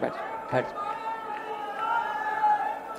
ਬੈਠ ਬੈਠ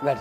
ਬੈਠ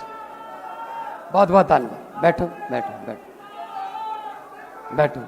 ਬਹੁਤ ਬਹੁਤ ਧੰਨਵਾਦ ਬੈਠੋ ਬੈਠੋ ਬੈਠੋ ਬੈਠੋ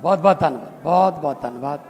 ਬਹੁਤ ਬਹੁਤ ਧੰਨਵਾਦ ਬਹੁਤ ਬਹੁਤ ਧੰਨਵਾਦ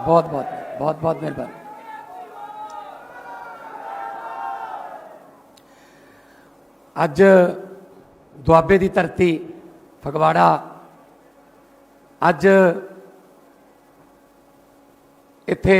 ਬਹੁਤ ਬਹੁਤ ਬਹੁਤ ਬਹੁਤ ਮਿਹਰਬਾਨੀ ਅੱਜ ਦੁਆਬੇ ਦੀ ਧਰਤੀ ਫਗਵਾੜਾ ਅੱਜ ਇੱਥੇ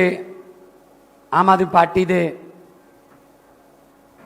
ਆਮ ਆਦਮੀ ਪਾਰਟੀ ਦੇ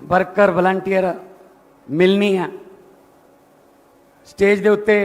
ਵਰਕਰ, ਵਲੰਟੀਅਰ ਮਿਲਣੀ ਹੈ ਸਟੇਜ ਦੇ ਉੱਤੇ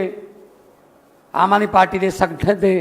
ਆਮ ਆਦਮੀ ਪਾਰਟੀ ਦੇ ਸੰਗਠਨ ਦੇ,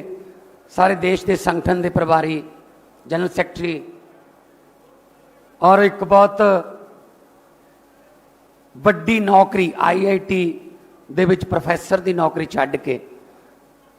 ਸਾਰੇ ਦੇਸ਼ ਦੇ ਸੰਗਠਨ ਦੇ ਪ੍ਰਭਾਰੀ, ਜਨਰਲ ਸੈਕਟਰੀ ਔਰ ਇੱਕ ਬਹੁਤ ਵੱਡੀ ਨੌਕਰੀ ਆਈਆਈਟੀ ਦੇ ਵਿੱਚ ਪ੍ਰੋਫੈਸਰ ਦੀ ਨੌਕਰੀ ਛੱਡ ਕੇ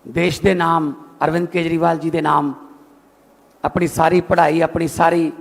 ਦੇਸ਼ ਦੇ ਨਾਮ, ਅਰਵਿੰਦ ਕੇਜਰੀਵਾਲ ਜੀ ਦੇ ਨਾਮ ਆਪਣੀ ਸਾਰੀ ਪੜ੍ਹਾਈ, ਆਪਣੀ ਸਾਰੀ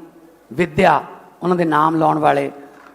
ਵਿੱਦਿਆ ਉਹਨਾਂ ਦੇ ਨਾਮ ਲਾਉਣ ਵਾਲੇ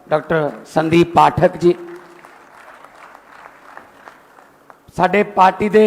ਡਾਕਟਰ ਸੰਦੀਪ ਪਾਠਕ ਜੀ। ਸਾਡੇ ਪਾਰਟੀ ਦੇ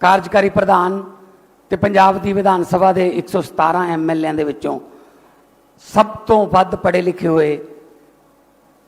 ਕਾਰਜਕਾਰੀ ਪ੍ਰਧਾਨ ਤੇ ਪੰਜਾਬ ਦੀ ਵਿਧਾਨ ਸਭਾ ਦੇ 117 ਐਮਐਲਏਆਂ ਦੇ ਵਿੱਚੋਂ ਸਭ ਤੋਂ ਵੱਧ ਪੜ੍ਹੇ ਲਿਖੇ ਹੋਏ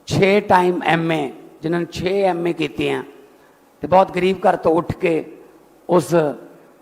6 ਟਾਈਮ ਐਮਏ ਜਿਨ੍ਹਾਂ ਨੇ 6 ਐਮਏ ਕੀਤੀਆਂ ਤੇ ਬਹੁਤ ਗਰੀਬ ਘਰ ਤੋਂ ਉੱਠ ਕੇ ਉਸ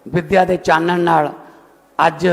ਵਿੱਦਿਆ ਦੇ ਚਾਨਣ ਨਾਲ ਅੱਜ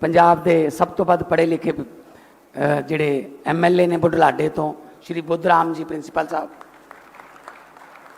ਪੰਜਾਬ ਦੇ ਸਭ ਤੋਂ ਵੱਧ ਪੜ੍ਹੇ ਲਿਖੇ ਅਹ, ਜਿਹੜੇ ਐਮਐਲਏ ਨੇ ਬੁਢਲਾਡੇ ਤੋਂ ਸ਼੍ਰੀ ਬੁੱਧਰਾਮ ਜੀ ਪ੍ਰਿੰਸੀਪਲ ਸਾਹਿਬ।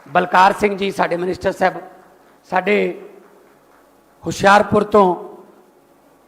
ਬਲਕਾਰ ਸਿੰਘ ਜੀ ਸਾਡੇ ਮਿਨਿਸਟਰ ਸਾਹਿਬ ਸਾਡੇ ਹੁਸ਼ਿਆਰਪੁਰ ਤੋਂ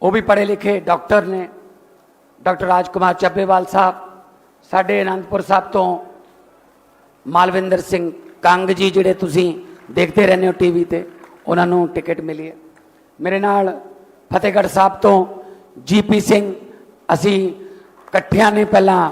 ਉਹ ਵੀ ਪੜ੍ਹੇ ਲਿਖੇ ਡਾਕਟਰ ਨੇ ਡਾਕਟਰ ਰਾਜ ਕੁਮਾਰ ਚੱਬੇਵਾਲ ਸਾਹਿਬ ਸਾਡੇ ਅਨੰਦਪੁਰ ਸਾਹਿਬ ਤੋਂ ਮਾਲਵਿੰਦਰ ਸਿੰਘ ਕੰਗ ਜੀ ਜਿਹੜੇ ਤੁਸੀਂ ਦੇਖਦੇ ਰਹਿੰਦੇ ਹੋ ਟੀਵੀ ਤੇ ਉਹਨਾਂ ਨੂੰ ਟਿਕਟ ਮਿਲੀ ਹੈ। ਮੇਰੇ ਨਾਲ ਫਤਿਹਗੜ੍ਹ ਸਾਹਿਬ ਤੋਂ ਜੀਪੀ ਸਿੰਘ, ਅਸੀਂ ਇਕੱਠਿਆਂ ਨੇ ਪਹਿਲਾਂ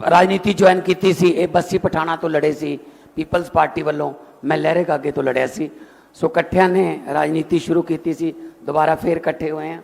ਰਾਜਨੀਤੀ ਜੁਆਇਨ ਕੀਤੀ ਸੀ, ਇਹ ਬੱਸੀ ਪਠਾਣਾ ਤੋਂ ਲੜੇ ਸੀ ਪੀਪਲਸ ਪਾਰਟੀ ਵੱਲੋਂ, ਮੈਂ ਲਹਿਰੇ ਕਾਗੇ ਤੋਂ ਲੜਿਆ ਸੀ। ਸੋ ਇਕੱਠਿਆਂ ਨੇ ਰਾਜਨੀਤੀ ਸ਼ੁਰੂ ਕੀਤੀ ਸੀ, ਦੁਬਾਰਾ ਫੇਰ ਇਕੱਠੇ ਹੋਏ ਆ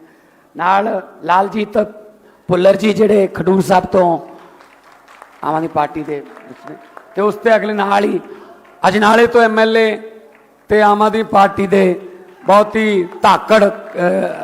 ਨਾਲ ਲਾਲਜੀਤ ਭੁੱਲਰ ਜੀ ਜਿਹੜੇ ਖਡੂਰ ਸਾਹਿਬ ਤੋਂ ਆਮ ਆਦਮੀ ਪਾਰਟੀ ਦੇ ਵਿੱਚ ਤੇ ਉਸ ਤੇ ਅਗਲੇ ਨਾਲ ਹੀ ਅਜਨਾਲੇ ਤੋਂ ਐਮਐਲਏ ਤੇ ਆਮ ਆਦਮੀ ਪਾਰਟੀ ਦੇ ਬਹੁਤ ਹੀ ਧਾਕੜ ਅਹ,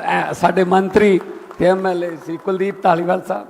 ਐ- ਸਾਡੇ ਮੰਤਰੀ ਤੇ ਐਮਐਲਏ ਸ੍ਰੀ ਕੁਲਦੀਪ ਧਾਲੀਵਾਲ ਸਾਹਿਬ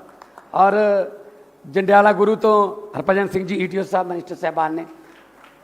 ਔਰ ਜੰਡਿਆਲਾ ਗੁਰੂ ਤੋਂ ਹਰਭਜਨ ਸਿੰਘ ਜੀ ਈਟੀਓ ਸਾਹਿਬ ਮਨਿਸਟਰ ਸਾਹਿਬਾਨ ਨੇ।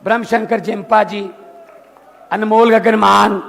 ਬ੍ਰਹਮ ਸ਼ੰਕਰ ਜਿੰਪਾ ਜੀ ਅਨਮੋਲ ਗਗਨਮਾਨ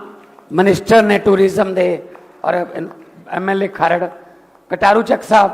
ਮਨਿਸਟਰ ਨੇ ਟੂਰਿਜ਼ਮ ਦੇ ਔਰ ਐਮਐਲਏ ਖਰੜ ਕਟਾਰੂ ਚੱਕ ਸਾਹਿਬ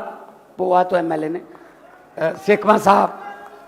ਪੋਆ ਤੋਂ ਐਮਐਲਏ ਨੇ ਅ, ਸੇਖਵਾਂ ਸਾਹਿਬ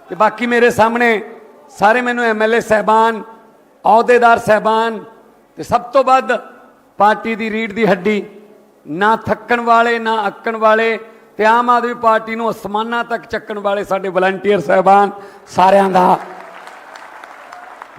ਤੇ ਬਾਕੀ ਮੇਰੇ ਸਾਹਮਣੇ ਸਾਰੇ ਮੈਨੂੰ ਐਮਐਲਏ ਸਹਿਬਾਨ ਅਹੁਦੇਦਾਰ ਸਹਿਬਾਨ ਤੇ ਸਭ ਤੋਂ ਵੱਧ ਪਾਰਟੀ ਦੀ ਰੀੜ ਦੀ ਹੱਡੀ, ਨਾ ਥੱਕਣ ਵਾਲੇ, ਨਾ ਅੱਕਣ ਵਾਲੇ, ਤੇ ਆਮ ਆਦਮੀ ਪਾਰਟੀ ਨੂੰ ਅਸਮਾਨਾਂ ਤੱਕ ਚੱਕਣ ਵਾਲੇ ਸਾਡੇ ਵਲੰਟੀਅਰ ਸਹਿਬਾਨ ਸਾਰਿਆਂ ਦਾ।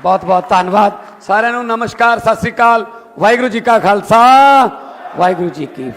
ਬਹੁਤ ਬਹੁਤ ਧੰਨਵਾਦ। ਸਾਰਿਆਂ ਨੂੰ ਨਮਸਕਾਰ, ਸਤਿ ਸ੍ਰੀ ਅਕਾਲ। ਵਾਹਿਗੁਰੂ ਜੀ ਕਾ ਖਾਲਸਾ, ਵਾਹਿਗੁਰੂ ਜੀ ਕੀ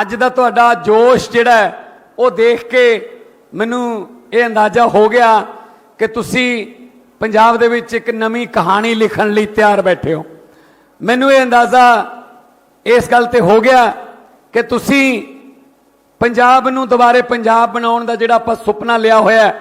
ਅੱਜ ਦਾ ਤੁਹਾਡਾ ਜੋਸ਼ ਜਿਹੜਾ ਉਹ ਦੇਖ ਕੇ ਮੈਨੂੰ ਇਹ ਅੰਦਾਜ਼ਾ ਹੋ ਗਿਆ ਕਿ ਤੁਸੀਂ ਪੰਜਾਬ ਦੇ ਵਿੱਚ ਇੱਕ ਨਵੀਂ ਕਹਾਣੀ ਲਿਖਣ ਲਈ ਤਿਆਰ ਬੈਠੇ ਹੋ। ਮੈਨੂੰ ਇਹ ਅੰਦਾਜ਼ਾ ਇਸ ਗੱਲ ਤੇ ਹੋ ਗਿਆ ਕਿ ਤੁਸੀਂ ਪੰਜਾਬ ਨੂੰ ਦੁਬਾਰੇ ਪੰਜਾਬ ਬਣਾਉਣ ਦਾ ਜਿਹੜਾ ਆਪਾਂ ਸੁਪਨਾ ਲਿਆ ਹੋਇਆ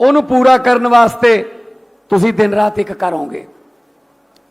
ਉਹਨੂੰ ਪੂਰਾ ਕਰਨ ਵਾਸਤੇ ਤੁਸੀਂ ਦਿਨ ਰਾਤ ਇੱਕ ਕਰੋਗੇ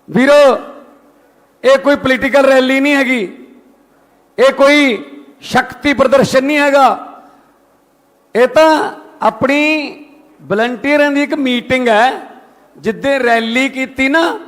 ਵੀਰੋ, ਇਹ ਕੋਈ ਪੋਲੀਟੀਕਲ ਰੈਲੀ ਨਹੀਂ ਹੈਗੀ। ਇਹ ਕੋਈ ਸ਼ਕਤੀ ਪ੍ਰਦਰਸ਼ਨ ਨਹੀਂ ਹੈਗਾ। ਇਹ ਤਾਂ ਆਪਣੀ ਵਲੰਟੀਅਰਾਂ ਦੀ ਇੱਕ ਮੀਟਿੰਗ ਹੈ, ਜਿੱਦੇ ਰੈਲੀ ਕੀਤੀ ਨਾ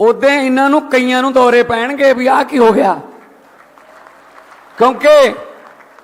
ਉਦੋਂ ਇਹਨਾਂ ਨੂੰ ਕਈਆਂ ਨੂੰ ਦੌਰੇ ਪੈਣਗੇ ਵੀ ਆਹ ਕੀ ਹੋ ਗਿਆ। ਕਿਉਂਕਿ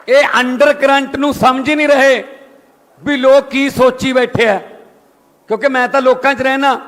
ਇਹ ਅੰਡਰ ਕਰੰਟ ਨੂੰ ਸਮਝ ਹੀ ਨਹੀਂ ਰਹੇ ਵੀ ਲੋਕ ਕੀ ਸੋਚੀ ਬੈਠੇ ਆ। ਕਿਉਂਕਿ ਮੈਂ ਤਾਂ ਲੋਕਾਂ 'ਚ ਰਹਿਣਾ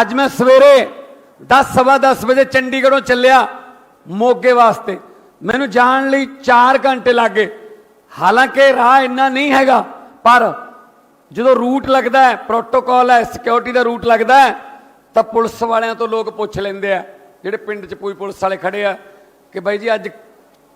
ਅੱਜ ਮੈਂ ਸਵੇਰੇ 10 ਸਵਾ 10 ਵਜੇ ਚੰਡੀਗੜ੍ਹੋਂ ਚੱਲਿਆ ਮੋਗੇ ਵਾਸਤੇ। ਮੈਨੂੰ ਜਾਣ ਲਈ 4 ਘੰਟੇ ਲੱਗੇ। ਹਾਲਾਂਕਿ ਰਾਹ ਇੰਨਾ ਨਹੀਂ ਹੈਗਾ, ਪਰ ਜਦੋਂ ਰੂਟ ਲੱਗਦਾ ਹੈ ਪ੍ਰੋਟੋਕਾਲ ਹੈ ਸਿਕਿਉਰਿਟੀ ਦਾ ਰੂਟ ਲੱਗਦਾ ਹੈ, ਤਾਂ ਪੁਲਿਸ ਵਾਲਿਆਂ ਤੋਂ ਲੋਕ ਪੁੱਛ ਲੈਂਦੇ ਆ, ਜਿਹੜੇ ਪਿੰਡ 'ਚ ਕੋਈ ਪੁਲਿਸ ਵਾਲੇ ਖੜੇ ਆ, ਕਿ ਬਾਈ ਜੀ ਅੱਜ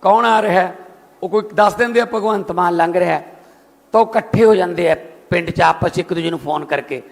ਕੌਣ ਆ ਰਿਹਾ ਉਹ ਕੋਈ ਦੱਸ ਦਿੰਦੇ ਆ, ਭਗਵੰਤ ਮਾਨ ਲੰਘ ਰਿਹਾ ਤਾਂ ਉਹ ਇਕੱਠੇ ਹੋ ਜਾਂਦੇ ਆ ਪਿੰਡ 'ਚ ਆਪਸ ਇੱਕ ਦੂਜੇ ਨੂੰ ਫੋਨ ਕਰਕੇ।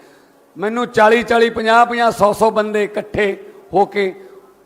ਮੈਨੂੰ 40 40 50 50 100 100 ਬੰਦੇ ਇਕੱਠੇ ਹੋ ਕੇ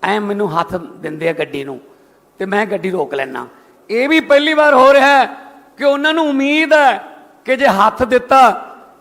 ਐ ਮੈਨੂੰ ਹੱਥ ਦਿੰਦੇ ਆ ਗੱਡੀ ਨੂੰ, ਤੇ ਮੈਂ ਗੱਡੀ ਰੋਕ ਲੈਣਾ ਇਹ ਵੀ ਪਹਿਲੀ ਵਾਰ ਹੋ ਰਿਹਾ ਹੈ ਕਿ ਉਹਨਾਂ ਨੂੰ ਉਮੀਦ ਹੈ ਕਿ ਜੇ ਹੱਥ ਦਿੱਤਾ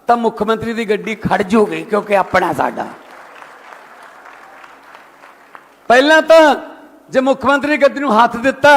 ਤਾਂ ਮੁੱਖ ਮੰਤਰੀ ਦੀ ਗੱਡੀ ਖੜ ਜੂਗੀ ਕਿਉਂਕਿ ਆਪਣਾ ਸਾਡਾ। ਪਹਿਲਾਂ ਤਾਂ ਜੇ ਮੁੱਖ ਮੰਤਰੀ ਗੱਡੀ ਨੂੰ ਹੱਥ ਦਿੱਤਾ,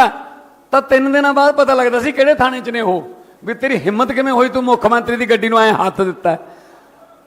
ਤਾਂ ਤਿੰਨ ਦਿਨਾਂ ਬਾਅਦ ਪਤਾ ਲੱਗਦਾ ਸੀ ਕਿਹੜੇ ਥਾਣੇ 'ਚ ਨੇ ਉਹ, ਵੀ ਤੇਰੀ ਹਿੰਮਤ ਕਿਵੇਂ ਹੋਈ ਤੂੰ ਮੁੱਖ ਮੰਤਰੀ ਦੀ ਗੱਡੀ ਨੂੰ ਐ ਹੱਥ ਦਿੱਤਾ।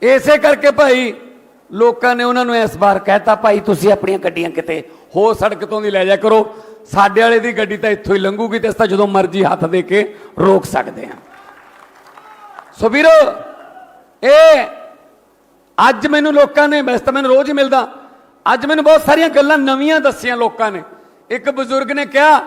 ਇਸੇ ਕਰਕੇ ਭਾਈ ਲੋਕਾਂ ਨੇ ਉਹਨਾਂ ਨੂੰ ਇਸ ਵਾਰ ਕਹਤਾ, ਭਾਈ ਤੁਸੀਂ ਆਪਣੀਆਂ ਗੱਡੀਆਂ ਕਿਤੇ ਹੋ ਸੜਕ ਤੋਂ ਦੀ ਲੈ ਜਾ ਕਰੋ। ਸਾਡੇ ਵਾਲੇ ਦੀ ਗੱਡੀ ਤਾਂ ਇੱਥੋਂ ਹੀ ਲੰਘੂਗੀ ਤੇ ਅਸੀਂ ਤਾਂ ਜਦੋਂ ਮਰਜ਼ੀ ਹੱਥ ਦੇ ਕੇ ਰੋਕ ਸਕਦੇ ਹਾਂ। ਸੋ ਵੀਰੋ ਇਹ ਅੱਜ ਮੈਨੂੰ ਲੋਕਾਂ ਨੇ, ਵੈਸੇ ਤਾਂ ਮੈਨੂੰ ਰੋਜ਼ ਹੀ ਮਿਲਦਾ, ਅੱਜ ਮੈਨੂੰ ਬਹੁਤ ਸਾਰੀਆਂ ਗੱਲਾਂ ਨਵੀਆਂ ਦੱਸੀਆਂ ਲੋਕਾਂ ਨੇ। ਇੱਕ ਬਜ਼ੁਰਗ ਨੇ ਕਿਹਾ,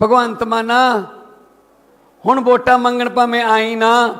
ਭਗਵੰਤ ਮਾਨਾ ਹੁਣ ਵੋਟਾਂ ਮੰਗਣ ਭਾਵੇਂ ਆਈ ਨਾ,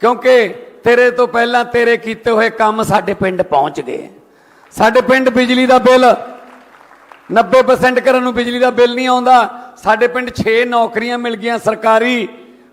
ਕਿਉਂਕਿ ਤੇਰੇ ਤੋਂ ਪਹਿਲਾਂ ਤੇਰੇ ਕੀਤੇ ਹੋਏ ਕੰਮ ਸਾਡੇ ਪਿੰਡ ਪਹੁੰਚ ਗਏ। ਸਾਡੇ ਪਿੰਡ ਬਿਜਲੀ ਦਾ ਬਿੱਲ 90% ਕਰਨ ਨੂੰ ਬਿਜਲੀ ਦਾ ਬਿੱਲ ਨਹੀਂ ਆਉਂਦਾ। ਸਾਡੇ ਪਿੰਡ 6 ਨੌਕਰੀਆਂ ਮਿਲ ਗਈਆਂ ਸਰਕਾਰੀ,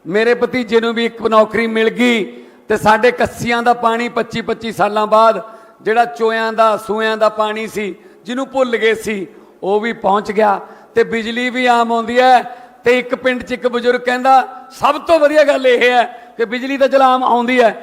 ਮੇਰੇ ਭਤੀਜੇ ਨੂੰ ਵੀ ਇੱਕ ਨੌਕਰੀ ਮਿਲ ਗਈ। ਤੇ ਸਾਡੇ ਕੱਸੀਆਂ ਦਾ ਪਾਣੀ 25 25 ਸਾਲਾਂ ਬਾਅਦ ਜਿਹੜਾ ਚੋਇਆਂ ਦਾ, ਸੂਇਆਂ ਦਾ ਪਾਣੀ ਸੀ, ਜਿਹਨੂੰ ਭੁੱਲ ਗਏ ਸੀ, ਉਹ ਵੀ ਪਹੁੰਚ ਗਿਆ ਤੇ ਬਿਜਲੀ ਵੀ ਆਮ ਆਉਂਦੀ ਹੈ ਤੇ ਇੱਕ ਪਿੰਡ 'ਚ ਇੱਕ ਬਜ਼ੁਰਗ ਕਹਿੰਦਾ, ਸਭ ਤੋਂ ਵਧੀਆ ਗੱਲ ਇਹ ਹੈ ਕਿ ਬਿਜਲੀ ਤਾਂ ਚਲਾਮ ਆਉਂਦੀ ਹੈ।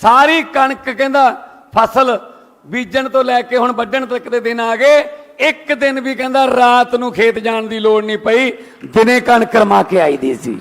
ਸਾਰੀ ਕਣਕ ਕਹਿੰਦਾ, ਫਸਲ ਬੀਜਣ ਤੋਂ ਲੈ ਕੇ ਹੁਣ ਵੱਢਣ ਤੱਕ ਦੇ ਦਿਨ ਆ ਗਏ, ਇੱਕ ਦਿਨ ਵੀ ਕਹਿੰਦਾ ਰਾਤ ਨੂੰ ਖੇਤ ਜਾਣ ਦੀ ਲੋੜ ਨਹੀਂ ਪਈ, ਦਿਨੇ ਕਣਕ ਰਮਾ ਕੇ ਆਈ ਦੀ ਸੀ।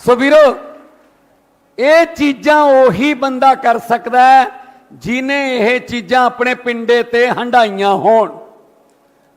ਸੋ ਵੀਰੋ ਇਹ ਚੀਜ਼ਾਂ ਉਹੀ ਬੰਦਾ ਕਰ ਸਕਦਾ ਹੈ ਜਿਨੇ ਇਹ ਚੀਜ਼ਾਂ ਆਪਣੇ ਪਿੰਡੇ ਤੇ ਹੰਡਾਈਆਂ ਹੋਣ।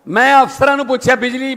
ਮੈਂ ਅਫਸਰਾਂ ਨੂੰ ਪੁੱਛਿਆ, ਬਿਜਲੀ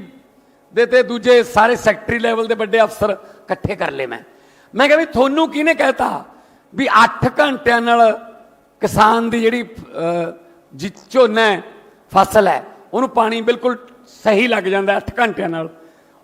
ਦੇ ਤੇ ਦੂਜੇ ਸਾਰੇ ਸੈਕਟਰੀ ਲੈਵਲ ਦੇ ਵੱਡੇ ਅਫਸਰ ਇਕੱਠੇ ਕਰ ਲਏ ਮੈਂ। ਮੈਂ ਕਿਹਾ ਵੀ ਤੁਹਾਨੂੰ ਕਿਹਨੇ ਕਹਿਤਾ ਵੀ 8 ਘੰਟਿਆਂ ਨਾਲ ਕਿਸਾਨ ਦੀ ਜਿਹੜੀ ਝੋਨਾ ਫਸਲ ਹੈ, ਉਹਨੂੰ ਪਾਣੀ ਬਿਲਕੁਲ ਸਹੀ ਲੱਗ ਜਾਂਦਾ 8 ਘੰਟਿਆਂ ਨਾਲ।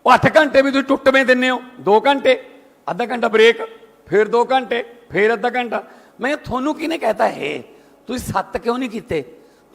ਉਹ 8 ਘੰਟੇ ਵੀ ਤੁਸੀਂ ਟੁੱਟਵੇਂ ਦਿੰਦੇ ਹੋ 2 ਘੰਟੇ, ਅੱਧਾ ਘੰਟਾ ਬ੍ਰੇਕ। ਫਿਰ 2 ਘੰਟੇ ਫਿਰ ਅੱਧਾ ਘੰਟਾ ਮੈਂ ਕਿਹਾ, ਤੁਹਾਨੂੰ ਕਿਹਨੇ ਕਹਿਤਾ ਹੈ ਤੁਸੀਂ 7 ਕਿਉਂ ਨਹੀਂ ਕੀਤੇ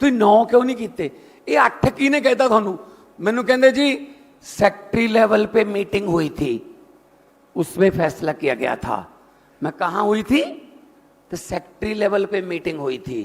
ਤੁਸੀਂ 9 ਕਿਉਂ ਨਹੀਂ ਕੀਤੇ ਇਹ 8 ਕਿਹਨੇ ਕਹਿਤਾ ਤੁਹਾਨੂੰ ਮੈਨੂੰ ਕਹਿੰਦੇ ਜੀ सेक्रेटरी लेवल पे मीटिंग हुई थी उसमें फैसला किया गया था मैं कहा हुई थी तो सेक्रेटरी लेवल पे मीटिंग हुई थी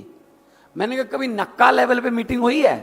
मैंने कहा कभी नक्का लेवल पे मीटिंग हुई है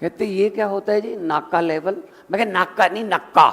कहते ये क्या होता है जी नाका लेवल मैं कहा नाका नहीं नक्का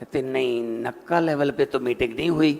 कहते नहीं नक्का लेवल पे तो मीटिंग नहीं हुई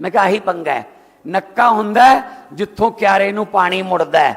मैं कहा आही पंगा है ਨੱਕਾ ਹੁੰਦਾ ਹੈ ਜਿੱਥੋਂ ਕਿਆਰੇ ਨੂੰ ਪਾਣੀ ਮੁੜਦਾ ਹੈ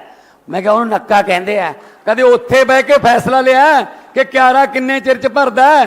ਮੈਂ ਕਿਹਾ ਉਹਨੂੰ ਨੱਕਾ ਕਹਿੰਦੇ ਆ ਕਦੇ ਉੱਥੇ ਬਹਿ ਕੇ ਫੈਸਲਾ ਲਿਆ ਕਿ ਕਿਆਰਾ ਕਿੰਨੇ ਚਿਰ ਚ ਭਰਦਾ ਹੈ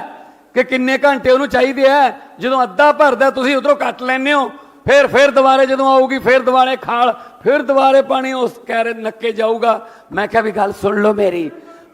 ਕਿ ਕਿੰਨੇ ਘੰਟੇ ਉਹਨੂੰ ਚਾਹੀਦੇ ਆ ਜਦੋਂ ਅੱਧਾ ਭਰਦਾ ਤੁਸੀਂ ਉਧਰੋਂ ਕੱਟ ਲੈਂਦੇ ਹੋ ਫਿਰ ਫਿਰ ਦੁਬਾਰੇ ਜਦੋਂ ਆਊਗੀ ਫਿਰ ਦੁਬਾਰੇ ਖਾਲ ਫਿਰ ਦੁਬਾਰੇ ਪਾਣੀ ਉਸ ਕਿਆਰੇ ਨੱਕੇ ਜਾਊਗਾ ਮੈਂ ਕਿਹਾ ਵੀ ਗੱਲ ਸੁਣ ਲਓ ਮੇਰੀ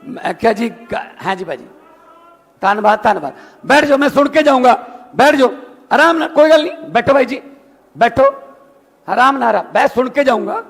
ਮੈਂ ਕਿਹਾ ਜੀ ਗ- ਹਾਂ ਜੀ ਭਾਜੀ ਧੰਨਵਾਦ ਧੰਨਵਾਦ ਬੈਠ ਜਾਓ ਮੈਂ ਸੁਣ ਕੇ ਜਾਊਂਗਾ ਬੈਠ ਜਾਓ ਆਰਾਮ ਨਾਲ ਕੋਈ ਗੱਲ ਨਹੀਂ ਬੈਠੋ ਭਾਈ ਜੀ ਬੈਠੋ ਆਰਾਮ ਨਾਲ ਮੈਂ ਸੁਣ ਕੇ ਜਾਊਂਗਾ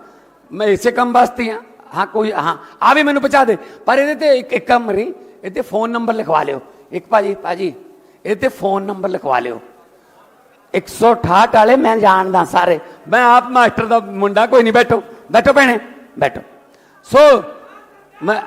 ਮੈਂ ਇਸੇ ਕੰਮ ਵਾਸਤੇ ਹੀ ਹਾਂ ਹਾਂ ਕੋਈ ਹਾਂ ਆ ਵੀ ਮੈਨੂੰ ਪਹੁੰਚਾ ਦੇ ਪਰ ਇਹਦੇ ਤੇ ਇੱਕ ਇੱਕ ਕੰਮ ਰੀ ਇਹਦੇ ਫੋਨ ਨੰਬਰ ਲਿਖਵਾ ਲਿਓ ਇੱਕ ਭਾਜੀ ਭਾਜੀ ਇਹਦੇ ਤੇ ਫੋਨ ਨੰਬਰ ਲਿਖਵਾ ਲਿਓ 168 ਵਾਲੇ ਮੈਂ ਜਾਣਦਾ ਸਾਰੇ ਮੈਂ ਆਪ ਮਾਸਟਰ ਦਾ ਮੁੰਡਾ ਕੋਈ ਨਹੀਂ ਬੈਠੋ ਬੈਠੋ ਭੈਣੇ ਬੈਠੋ ਸੋ ਮੈਂ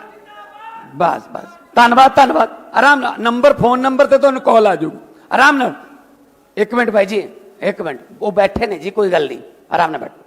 ਬਸ ਬਸ ਧੰਨਵਾਦ ਧੰਨਵਾਦ। ਆਰਾਮ ਨਾਲ, ਨੰਬਰ, ਫੋਨ ਨੰਬਰ ਤੇ ਤੁਹਾਨੂੰ ਕਾਲ ਆ ਜਾਊ ਆਰਾਮ ਨਾਲ। ਇੱਕ ਮਿੰਟ ਭਾਈ ਜੀ, ਇੱਕ ਮਿੰਟ। ਉਹ ਬੈਠੇ ਨੇ ਜੀ, ਕੋਈ ਗੱਲ ਨਹੀਂ। ਆਰਾਮ ਨਾਲ ਬੈਠੋ।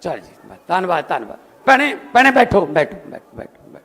ਚਲ ਜੀ ਧੰਨਵਾਦ ਧੰਨਵਾਦ। ਭੈਣੇ ਭੈਣੇ ਬੈਠੋ ਬੈਠੋ ਬੈਠੋ ਬੈਠੋ ਬੈਠੋ।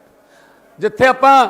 ਜਿੱਥੇ ਆਪਾਂ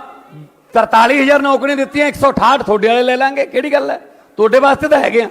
43000 ਨੌਕਰੀਆਂ ਦਿੱਤੀਆਂ 168 ਤੁਹਾਡੇ ਵਾਲੇ ਲੈ ਲਾਂਗੇ। ਕਿਹੜੀ ਗੱਲ ਹੈ? ਤੁਹਾਡੇ ਵਾਸਤੇ ਤਾਂ ਹੈਗੇ ਆ।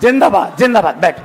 ਜਿੰਦਾਬਾਦ ਜਿੰਦਾਬਾਦ, ਬੈਠੋ।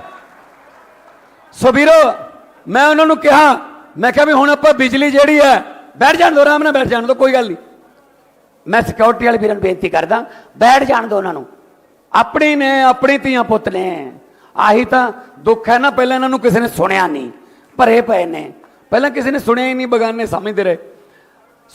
ਸੋ ਵੀਰੋ, ਮੈਂ ਉਹਨਾਂ ਨੂੰ ਕਿਹਾ, ਮੈਂ ਕਿਹਾ ਵੀ ਹੁਣ ਆਪਾਂ ਬਿਜਲੀ ਜਿਹੜੀ ਹੈ ਬੈਠ ਜਾਣ ਦੋ, ਆਰਾਮ ਨਾਲ ਬੈਠ ਜਾਣ ਦੋ, ਕੋਈ ਗੱਲ ਨਹੀਂ। ਮੈਂ ਸਿਕਿਉਰਿਟੀ ਵਾਲੇ ਵੀਰਾਂ ਨੂੰ ਬੇਨਤੀ ਕਰਦਾ, ਬੈਠ ਜਾਣ ਦੋ ਉਹਨਾਂ ਨੂੰ। ਆਪਣੀ ਨੇ, ਆਪਣੀ ਧੀਆਂ ਪੁੱਤ ਨੇ। ਆਹੀ ਤਾਂ ਦੁੱਖ ਹੈ ਨਾ, ਪਹਿਲਾਂ ਇਹਨਾਂ ਨੂੰ ਕਿਸੇ ਨੇ ਸੁਣਿਆ ਨਹੀਂ। ਭਰੇ ਪਏ ਨੇ। ਪਹਿਲਾਂ ਕਿਸੇ ਨੇ ਸੁਣਿਆ ਹੀ ਨਹੀਂ, ਬਗਾਨੇ ਸਮਝਦੇ ਰਹੇ।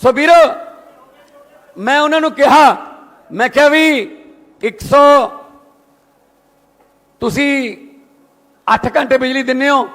ਸੋ ਵੀਰੋ, ਮੈਂ ਉਹਨਾਂ ਨੂੰ ਕਿਹਾ, ਮੈਂ ਕਿਹਾ ਵੀ 100 ਤੁਸੀਂ 8 ਘੰਟੇ ਬਿਜਲੀ ਦਿੰਦੇ ਹੋ।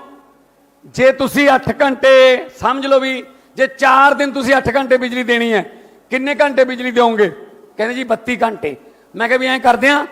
ਜੇ ਤੁਸੀਂ 8 ਘੰਟੇ ਸਮਝ ਲਓ ਵੀ ਜੇ 4 ਦਿਨ ਤੁਸੀਂ 8 ਘੰਟੇ ਬਿਜਲੀ ਦੇਣੀ ਹੈ, ਕਿੰਨੇ ਘੰਟੇ ਬਿਜਲੀ ਦਿਓਗੇ? ਕਹਿੰਦੇ ਜੀ 32 ਘੰਟੇ। ਮੈਂ ਕਿਹਾ ਵੀ ਐਂ ਕਰਦੇ ਆ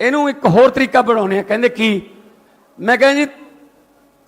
ਇਹਨੂੰ ਇੱਕ ਹੋਰ ਤਰੀਕਾ ਬਣਾਉਣੇ ਆ ਕਹਿੰਦੇ ਕੀ? ਮੈਂ ਕਿਹਾ ਜੀ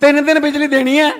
3 ਦਿਨ ਬਿਜਲੀ ਦੇਣੀ ਹੈ,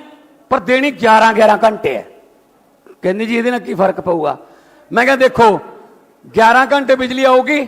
ਪਰ ਦੇਣੀ 11 11 ਘੰਟੇ ਹੈ। ਕਹਿੰਦੇ ਜੀ ਇਹਦੇ ਨਾਲ ਕੀ ਫ਼ਰਕ ਪਊਗਾ? ਮੈਂ ਕਿਹਾ ਦੇਖੋ 11 ਘੰਟੇ ਬਿਜਲੀ ਆਊਗੀ,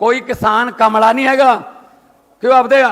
ਕੋਈ ਕਿਸਾਨ ਕਮਲਾ ਨਹੀਂ ਹੈਗਾ, ਕਿ ਉਹ ਆਪਦੇ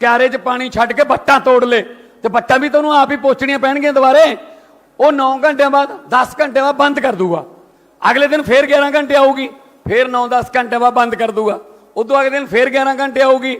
ਕਿਆਰੇ 'ਚ ਪਾਣੀ ਛੱਡ ਕੇ ਬੱਟਾਂ ਤੋੜ ਲੇ, ਤੇ ਬੱਟਾਂ ਵੀ ਤੁਹਾਨੂੰ ਆਪ ਹੀ ਪੋਚਣੀਆਂ ਪੈਣਗੀਆਂ ਦੁਬਾਰੇ। ਉਹ 9 ਘੰਟਿਆਂ ਬਾਅਦ 10 ਘੰਟਿਆਂ ਬਾਅਦ ਬੰਦ ਕਰ ਦੂਗਾ। ਅਗਲੇ ਦਿਨ ਫੇਰ 11 ਘੰਟੇ ਆਊਗੀ, ਫੇਰ 9-10 ਘੰਟਿਆਂ ਬਾਅਦ ਬੰਦ ਕਰ ਦੂਗਾ। ਉਦੋਂ ਅਗਲੇ ਦਿਨ ਫੇਰ 11 ਘੰਟੇ ਆਊਗੀ,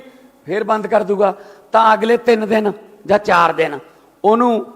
ਫੇਰ ਬੰਦ ਕਰ ਦੂਗਾ। ਤਾਂ ਅਗਲੇ 3 ਦਿਨ ਜਾਂ 4 ਦਿਨ ਉਹਨੂੰ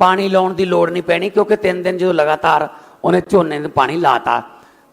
ਪਾਣੀ ਲਾਉਣ ਦੀ ਲੋੜ ਨਹੀਂ ਪੈਣੀ, ਕਿਉਂਕਿ ਤਿੰਨ ਦਿਨ ਜਦੋਂ ਲਗਾਤਾਰ ਉਹਨੇ ਝੋਨੇ ਨੂੰ ਪਾਣੀ ਲਾਤਾ।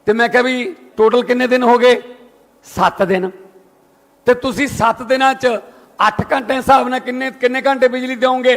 ਤੇ ਮੈਂ ਕਿਹਾ ਵੀ ਟੋਟਲ ਕਿੰਨੇ ਦਿਨ ਹੋ ਗਏ? 7 ਦਿਨ। ਤੇ ਤੁਸੀਂ 7 ਦਿਨਾਂ 'ਚ 8 ਘੰਟੇ ਹਿਸਾਬ ਨਾਲ ਕਿੰਨੇ ਕਿੰਨੇ ਘੰਟੇ ਬਿਜਲੀ ਦਿਓਗੇ?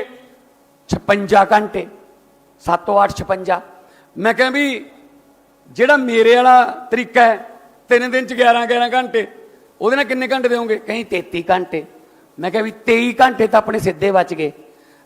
56 ਘੰਟੇ। 7 ਤੋਂ 8 56 ਮੈਂ ਕਿਹਾ ਵੀ ਜਿਹੜਾ ਮੇਰੇ ਵਾਲਾ ਤਰੀਕਾ ਹੈ, ਤਿੰਨ ਦਿਨ 'ਚ 11 11 ਘੰਟੇ, ਉਹਦੇ ਨਾਲ ਕਿੰਨੇ ਘੰਟੇ ਦਿਓਗੇ? ਕਹੀਂ 33 ਘੰਟੇ। ਮੈਂ ਕਿਹਾ ਵੀ 23 ਘੰਟੇ ਤਾਂ ਆਪਣੇ ਸਿੱਧੇ ਬਚ ਗਏ।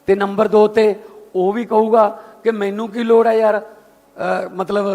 ਤੇ ਨੰਬਰ 2 ਤੇ ਉਹ ਵੀ ਕਹੂਗਾ ਕਿ ਮੈਨੂੰ ਕੀ ਲੋੜ ਹੈ ਯਾਰ ਮਤਲਬ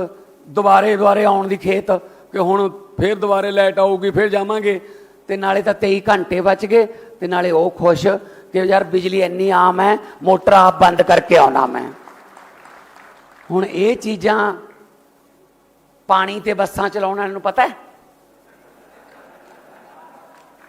ਦੁਬਾਰੇ ਦੁਬਾਰੇ ਆਉਣ ਦੀ ਖੇਤ, ਕਿ ਹੁਣ ਫੇਰ ਦੁਬਾਰੇ ਲਾਈਟ ਆਊਗੀ, ਫੇਰ ਜਾਵਾਂਗੇ। ਤੇ ਨਾਲੇ ਤਾਂ 23 ਘੰਟੇ ਬਚ ਗਏ, ਤੇ ਨਾਲੇ ਉਹ ਖੁਸ਼ ਕਿ ਯਾਰ ਬਿਜਲੀ ਇੰਨੀ ਆਮ ਹੈ, ਮੋਟਰ ਆਪ ਬੰਦ ਕਰਕੇ ਆਉਣਾ ਮੈਂ। ਹੁਣ ਇਹ ਚੀਜ਼ਾਂ ਪਾਣੀ ਤੇ ਬੱਸਾਂ ਚਲਾਉਣ ਵਾਲਿਆਂ ਨੂੰ ਪਤਾ ਹੈ?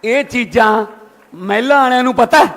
ਇਹ ਚੀਜ਼ਾਂ ਮਹਿਲਾ ਵਾਲਿਆਂ ਨੂੰ ਪਤਾ ਹੈ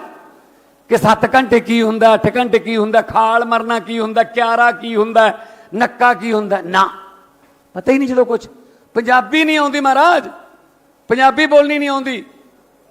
ਕਿ 7 ਘੰਟੇ ਕੀ ਹੁੰਦਾ 8 ਘੰਟੇ ਕੀ ਹੁੰਦਾ, ਖਾਲ ਮਰਨਾ ਕੀ ਹੁੰਦਾ, ਕਿਆਰਾ ਕੀ ਹੁੰਦਾ, ਨੱਕਾ ਕੀ ਹੁੰਦਾ? ਨਾ। ਪਤਾ ਹੀ ਨਹੀਂ ਜਦੋਂ ਕੁਝ ਪੰਜਾਬੀ ਨਹੀਂ ਆਉਂਦੀ ਮਹਾਰਾਜ। ਪੰਜਾਬੀ ਬੋਲਣੀ ਨਹੀਂ ਆਉਂਦੀ।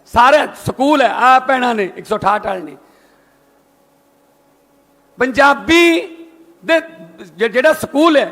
ਸਾਰੇ ਸਕੂਲ ਹੈ ਆ ਭੈਣਾਂ ਨੇ 168 ਵਾਲੇ ਨੇ। ਪੰਜਾਬੀ ਦੇ ਜਿਹੜਾ ਸਕੂਲ ਹੈ,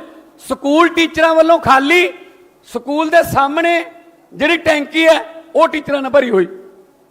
ਸਕੂਲ ਟੀਚਰਾਂ ਵੱਲੋਂ ਖਾਲੀ, ਸਕੂਲ ਦੇ ਸਾਹਮਣੇ ਜਿਹੜੀ ਟੈਂਕੀ ਹੈ, ਉਹ ਟੀਚਰਾਂ ਨੇ ਭਰੀ ਹੋਈ।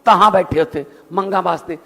ਤਾਂ ਬੈਠੇ ਉੱਥੇ, ਮੰਗਾਂ ਵਾਸਤੇ।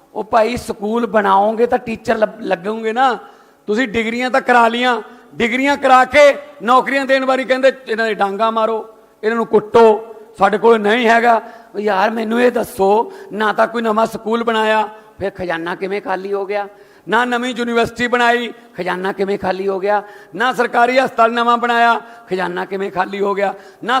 ਉਹ ਭਾਈ, ਸਕੂਲ ਬਣਾਓਗੇ ਤਾਂ ਟੀਚਰ ਲੱਗ- ਲੱਗੋਗੇ ਨਾ। ਤੁਸੀਂ ਡਿਗਰੀਆਂ ਤਾਂ ਕਰਾ ਲੀਆਂ। ਡਿਗਰੀਆਂ ਕਰਾ ਕੇ ਨੌਕਰੀਆਂ ਦੇਣ ਵਾਰੀ ਕਹਿੰਦੇ, ਇਹਨਾਂ ਦੇ ਡਾਂਗਾ ਮਾਰੋ, ਇਹਨਾਂ ਨੂੰ ਕੁੱਟੋ। ਸਾਡੇ ਕੋਲ ਨਹੀਂ ਹੈਗਾ। ਯਾਰ, ਮੈਨੂੰ ਇਹ ਦੱਸੋ, ਨਾ ਤਾਂ ਕੋਈ ਨਵਾਂ ਸਕੂਲ ਬਣਾਇਆ, ਫਿਰ ਖਜ਼ਾਨਾ ਕਿਵੇਂ ਖਾਲੀ ਹੋ ਗਿਆ? ਨਾ ਨਵੀਂ ਯੂਨੀਵਰਸਿਟੀ ਬਣਾਈ, ਖਜ਼ਾਨਾ ਕਿਵੇਂ ਖਾਲੀ ਹੋ ਗਿਆ? ਨਾ ਸਰਕਾਰੀ ਹਸਪਤਾਲ ਨਵਾਂ ਬਣਾਇਆ, ਖਜ਼ਾਨਾ ਕਿਵੇਂ ਖਾਲੀ ਹੋ ਗਿਆ? ਨਾ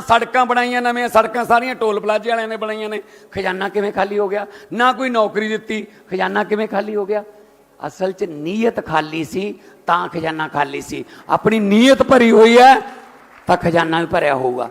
ਸੜਕਾਂ ਬਣਾਈਆਂ ਨਵੀਆਂ, ਸੜਕਾਂ ਸਾਰੀਆਂ ਟੋਲ ਪਲਾਜ਼ੇ ਵਾਲਿਆਂ ਨੇ ਬਣਾਈਆਂ ਨੇ, ਖਜ਼ਾਨਾ ਕਿਵੇਂ ਖਾਲੀ ਹੋ ਗਿਆ? ਨਾ ਕੋਈ ਨੌਕਰੀ ਦਿੱਤੀ, ਖਜ਼ਾਨਾ ਕਿਵੇਂ ਖਾਲੀ ਹੋ ਗਿਆ? ਅਸਲ 'ਚ ਨੀਅਤ ਖਾਲੀ ਸੀ, ਤਾਂ ਖਜ਼ਾਨਾ ਖਾਲੀ ਸੀ। ਆਪਣੀ ਨੀਅਤ ਭਰੀ ਹੋਈ ਹੈ, ਤਾਂ ਖਜ਼ਾਨਾ ਵੀ ਭਰਿਆ ਹੋਊਗਾ।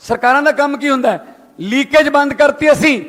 ਸਰਕਾਰਾਂ ਦਾ ਕੰਮ ਕੀ ਹੁੰਦਾ? ਹੈ ਲੀਕੇਜ ਬੰਦ ਕਰਤੀ ਅਸੀਂ,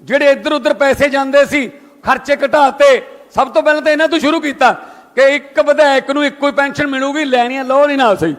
ਜਿਹੜੇ ਇੱਧਰ ਉੱਧਰ ਪੈਸੇ ਜਾਂਦੇ ਸੀ, ਖਰਚੇ ਘਟਾਤੇ ਸਭ ਤੋਂ ਪਹਿਲਾਂ ਤਾਂ ਇਹਨਾਂ ਤੋਂ ਸ਼ੁਰੂ ਕੀਤਾ ਕਿ ਇੱਕ ਵਿਧਾਇਕ ਨੂੰ ਇੱਕੋ ਹੀ ਪੈਨਸ਼ਨ ਮਿਲੂਗੀ, ਲੈਣੀਆਂ ਲਓ ਨਹੀਂ ਨਾ ਸਹੀ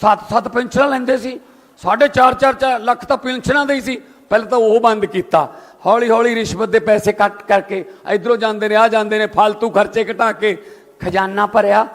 ਸੱਤ ਸੱਤ ਪੈਨਸ਼ਨਾਂ ਲੈਂਦੇ ਸੀ। ਸਾਢੇ ਚਾਰ ਚਾਰ ਚਾਰ ਲੱਖ ਤਾਂ ਪੈਨਸ਼ਨਾਂ ਦੇ ਹੀ ਸੀ। ਪਹਿਲਾਂ ਤਾਂ ਉਹ ਬੰਦ ਕੀਤਾ। ਹੌਲੀ ਹੌਲੀ ਰਿਸ਼ਵਤ ਦੇ ਪੈਸੇ ਕੱਟ ਕਰਕੇ ਇਧਰੋਂ ਜਾਂਦੇ ਨੇ ਆ ਜਾਂਦੇ ਨੇ ਫालतू ਖਰਚੇ ਘਟਾ ਕੇ ਖਜ਼ਾਨਾ ਭਰਿਆ।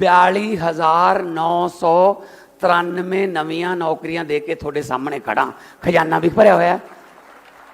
42993 ਨਵੀਆਂ ਨੌਕਰੀਆਂ ਦੇ ਕੇ ਤੁਹਾਡੇ ਸਾਹਮਣੇ ਖੜਾ ਖਜ਼ਾਨਾ ਵੀ ਭਰਿਆ ਹੋਇਆ। ਹੈ।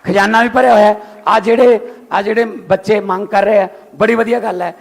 ਖਜ਼ਾਨਾ ਵੀ ਭਰਿਆ ਹੋਇਆ ਆ ਜਿਹੜੇ ਆ ਜਿਹੜੇ ਬੱਚੇ ਮੰਗ ਕਰ ਰਹੇ ਆ, ਬੜੀ ਵਧੀਆ ਗੱਲ ਹੈ।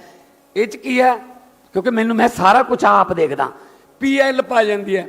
ਇਹ ਚ ਕੀ ਹੈ? ਕਿਉਂਕਿ ਮੈਨੂੰ, ਮੈਂ ਸਾਰਾ ਕੁਝ ਆਪ ਦੇਖਦਾ। ਪੀਐਲ ਪਾ ਜਾਂਦੀ ਹੈ।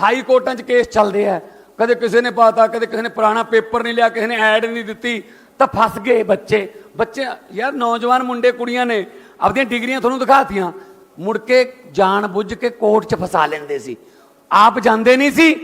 ਹਾਈ ਕੋਰਟਾਂ 'ਚ ਕੇਸ ਚੱਲਦੇ ਆ। ਕਦੇ ਕਿਸੇ ਨੇ ਪਾਤਾ, ਕਦੇ ਕਿਸੇ ਨੇ ਪੁਰਾਣਾ ਪੇਪਰ ਨਹੀਂ ਲਿਆ, ਕਿਸੇ ਨੇ ਐਡ ਨਹੀਂ ਦਿੱਤੀ, ਤਾਂ ਫਸ ਗਏ ਬੱਚੇ। ਬੱਚੇ, ਯਾਰ ਨੌਜਵਾਨ ਮੁੰਡੇ, ਕੁੜੀਆਂ ਨੇ ਆਪਣੀਆਂ ਡਿਗਰੀਆਂ ਤੁਹਾਨੂੰ ਦਿਖਾਤੀਆਂ। ਮੁੜ ਕੇ ਜਾਣ ਬੁੱਝ ਕੇ ਕੋਰਟ 'ਚ ਫਸਾ ਲੈਂਦੇ ਸੀ। ਆਪ ਜਾਂਦੇ ਨਹੀਂ ਸੀ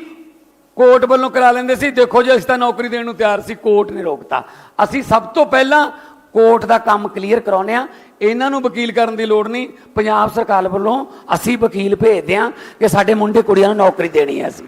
ਕੋਰਟ ਵੱਲੋਂ ਕਰਾ ਲੈਂਦੇ ਸੀ। ਦੇਖੋ ਜੀ ਅਸੀਂ ਤਾਂ ਨੌਕਰੀ ਦੇਣ ਨੂੰ ਤਿਆਰ ਸੀ ਕੋਰਟ ਨੇ ਰੋਕਤਾ। ਅਸੀਂ ਸਭ ਤੋਂ ਪਹਿਲਾਂ ਕੋਰਟ ਦਾ ਕੰਮ ਕਲੀਅਰ ਕਰਾਉਨੇ ਆ ਇਹਨਾਂ ਨੂੰ ਵਕੀਲ ਕਰਨ ਦੀ ਲੋੜ ਨਹੀਂ। ਪੰਜਾਬ ਸਰਕਾਰ ਵੱਲੋਂ ਅਸੀਂ ਵਕੀਲ ਭੇਜਦੇ ਆ ਕਿ ਸਾਡੇ ਮੁੰਡੇ ਕੁੜੀਆਂ ਨੂੰ ਨੌਕਰੀ ਦੇਣੀ ਹੈ ਅਸੀਂ।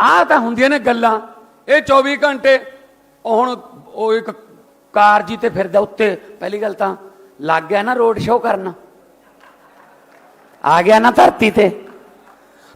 ਆਹ ਤਾਂ ਹੁੰਦੀਆਂ ਨੇ ਗੱਲਾਂ। ਇਹ 24 ਘੰਟੇ ਉਹ ਹੁਣ ਉਹ ਇੱਕ ਕਾਰ ਜੀ ਤੇ ਫਿਰਦਾ ਉੱਤੇ। ਪਹਿਲੀ ਗੱਲ ਤਾਂ ਲੱਗ ਗਿਆ ਨਾ ਰੋਡ ਸ਼ੋਅ ਕਰਨ। ਆ ਗਿਆ ਨਾ ਧਰਤੀ ਤੇ।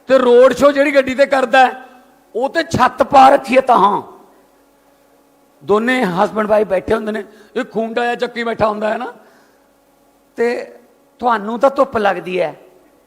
ਤੇ ਰੋਡ ਸ਼ੋਅ ਜਿਹੜੀ ਗੱਡੀ ਤੇ ਕਰਦਾ ਹੈ, ਉਹ ਤੇ ਛੱਤ ਪਾ ਰੱਖੀ ਹੈ ਤਾਂ। ਹਾਂ ਦੋਨੇ ਹਸਬੰਡ ਵਾਈਫ ਬੈਠੇ ਹੁੰਦੇ ਨੇ। ਇਹ ਖੁੰਡਾ ਜਾਂ ਚੱਕੀ ਬੈਠਾ ਹੁੰਦਾ ਹੈ ਨਾ। ਤੇ ਤੁਹਾਨੂੰ ਤਾਂ ਧੁੱਪ ਲੱਗਦੀ ਹੈ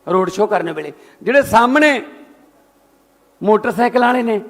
ਰੋਡ ਸ਼ੋਅ ਕਰਨ ਵੇਲੇ। ਜਿਹੜੇ ਸਾਹਮਣੇ ਮੋਟਰਸਾਈਕਲ ਵਾਲੇ ਨੇ,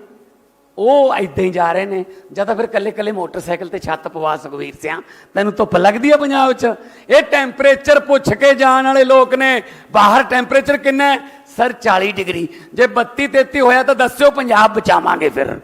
ਉਹ ਐਦਾਂ ਹੀ ਜਾ ਰਹੇ ਨੇ। ਜਾਂ ਤਾਂ ਫਿਰ ਕੱਲੇ ਕੱਲੇ ਮੋਟਰਸਾਈਕਲ ਤੇ ਛੱਤ ਪਵਾ ਸੁਖਵੀਰ ਸਿਆ। ਤੈਨੂੰ ਧੁੱਪ ਲੱਗਦੀ ਹੈ ਪੰਜਾਬ 'ਚ? ਇਹ ਟੈਂਪਰੇਚਰ ਪੁੱਛ ਕੇ ਜਾਣ ਵਾਲੇ ਲੋਕ ਨੇ। ਬਾਹਰ ਟੈਂਪਰੇਚਰ ਕਿੰਨਾ ਹੈ? Sir 40 degree. ਜੇ 32 33 ਹੋਇਆ ਤਾਂ ਦੱਸਿਓ ਪੰਜਾਬ ਬਚਾਵਾਂਗੇ ਫਿਰ।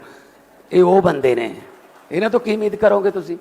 ਇਹ ਉਹ ਬੰਦੇ ਨੇ। ਇਹਨਾਂ ਤੋਂ ਕੀ ਉਮੀਦ ਕਰੋਗੇ ਤੁਸੀਂ?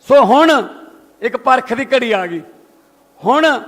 ਸੋ ਹੁਣ ਇੱਕ ਪਰਖ ਦੀ ਘੜੀ ਆ ਗਈ। ਹੁਣ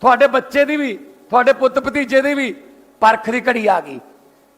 ਤੁਹਾਡੇ ਬੱਚੇ ਦੀ ਵੀ, ਤੁਹਾਡੇ ਪੁੱਤ ਭਤੀਜੇ ਦੀ ਵੀ ਪਰਖ ਦੀ ਘੜੀ ਆ ਗਈ।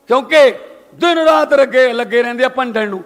ਕਿਉਂਕਿ ਦਿਨ ਰਾਤ ਲੱਗੇ ਲੱਗੇ ਰਹਿੰਦੇ ਆ ਭੰਡਣ ਨੂੰ।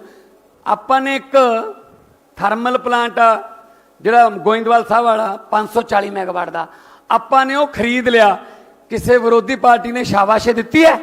ਆਪਾਂ ਨੇ ਇੱਕ ਥਰਮਲ ਪਲਾਂਟ ਆ, ਜਿਹੜਾ ਗੋਇੰਦਵਾਲ ਸਾਹਿਬ ਵਾਲਾ 540 ਮੈਗਾਵਾਟ ਦਾ। ਆਪਾਂ ਨੇ ਉਹ ਖਰੀਦ ਲਿਆ। ਕਿਸੇ ਵਿਰੋਧੀ ਪਾਰਟੀ ਨੇ ਸ਼ਾਬਾਸ਼ੇ ਦਿੱਤੀ ਹੈ?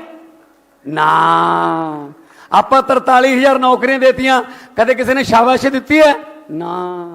ਨਾ। ਆਪਾਂ 43000 ਨੌਕਰੀਆਂ ਦੇਤੀਆਂ, ਕਦੇ ਕਿਸੇ ਨੇ ਸ਼ਾਬਾਸ਼ੇ ਦਿੱਤੀ ਹੈ? ਨਾ।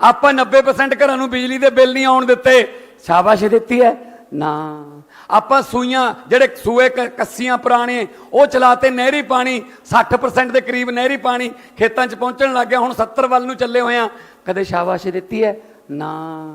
ਆਪਾਂ 90% ਘਰਾਂ ਨੂੰ ਬਿਜਲੀ ਦੇ ਬਿੱਲ ਨਹੀਂ ਆਉਣ ਦਿੱਤੇ, ਸ਼ਾਬਾਸ਼ ਦਿੱਤੀ ਹੈ? ਨਾ। ਆਪਾਂ ਸੂਈਆਂ, ਜਿਹੜੇ ਸੂਏ ਕ- ਕੱਸੀਆਂ ਪੁਰਾਣੇ, ਉਹ ਚਲਾਤੇ ਨਹਿਰੀ ਪਾਣੀ 60% ਦੇ ਕਰੀਬ ਨਹਿਰੀ ਪਾਣੀ ਖੇਤਾਂ 'ਚ ਪਹੁੰਚਣ ਲੱਗ ਗਿਆ, ਹੁਣ 70 ਵੱਲ ਨੂੰ ਚੱਲੇ ਹੋਏ ਆ ਕਦੇ ਸ਼ਾਬਾਸ਼ ਦਿੱਤੀ ਹੈ? ਨਾ।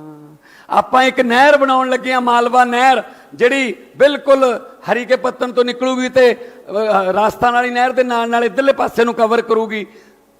ਆਪਾਂ ਇੱਕ ਨਹਿਰ ਬਣਾਉਣ ਲੱਗੇ ਆ ਮਾਲਵਾ ਨਹਿਰ। ਜਿਹੜੀ ਬਿਲਕੁਲ ਹਰੀ ਕੇ ਪੱਤਨ ਤੋਂ ਨਿਕਲੂਗੀ ਤੇ ਅਹ, ਰਾਜਸਥਾਨ ਵਾਲੀ ਨਹਿਰ ਦੇ ਨਾਲ ਨਾਲ ਇਧਰਲੇ ਪਾਸੇ ਨੂੰ ਕਵਰ ਕਰੂਗੀ।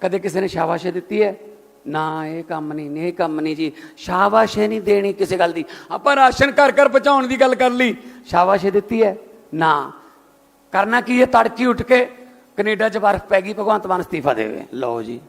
ਕਦੇ ਕਿਸੇ ਨੇ ਸ਼ਾਬਾਸ਼ ਦਿੱਤੀ ਹੈ? ਨਾ ਇਹ ਕੰਮ ਨਹੀਂ ਇਹ ਕੰਮ ਨਹੀਂ ਜੀ। ਸ਼ਾਬਾਸ਼ ਨਹੀਂ ਦੇਣੀ ਕਿਸੇ ਗੱਲ ਦੀ। ਆਪਾਂ ਰਾਸ਼ਨ ਘਰ ਘਰ ਪਹੁੰਚਾਉਣ ਦੀ ਗੱਲ ਕਰ ਲਈ। ਸ਼ਾਬਾਸ਼ ਦਿੱਤੀ ਹੈ? ਨਾ। ਕਰਨਾ ਕੀ ਹੈ? ਤੜਕੀ ਉੱਠ ਕੇ ਕੈਨੇਡਾ 'ਚ ਬਰਫ਼ ਪੈ ਗਈ ਭਗਵੰਤ ਮਾਨ ਅਸਤੀਫਾ ਦੇਵੇ ਲਓ ਜੀ।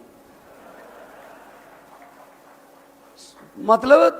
ਮਤਲਬ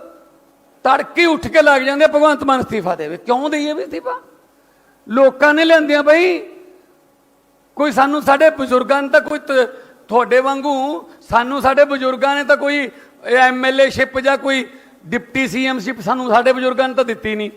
ਤੜਕੇ ਉੱਠ ਕੇ ਲੱਗ ਜਾਂਦੇ ਭਗਵੰਤ ਮਾਨ ਅਸਤੀਫਾ ਦੇਵੇ ਕਿਉਂ ਦਈਏ ਵੀ ਅਸਤੀਫਾ? ਲੋਕਾਂ ਨੇ ਲੈਂਦਿਆਂ ਬਈ, ਕੋਈ ਸਾਨੂੰ ਸਾਡੇ ਬਜ਼ੁਰਗਾਂ ਨੇ ਤਾਂ ਕੋਈ ਤੁਹਾਡੇ ਵਾਂਗੂ, ਸਾਨੂੰ ਸਾਡੇ ਬਜ਼ੁਰਗਾਂ ਨੇ ਤਾਂ ਕੋਈ ਐਮਐਲਏ ਸ਼ਿਪ ਜਾਂ ਕੋਈ ਡਿਪਟੀ ਸੀਐਮ ਸ਼ਿਪ ਸਾਨੂੰ ਸਾਡੇ ਬਜ਼ੁਰਗਾਂ ਨੇ ਤਾਂ ਦਿੱਤੀ ਨਹੀਂ।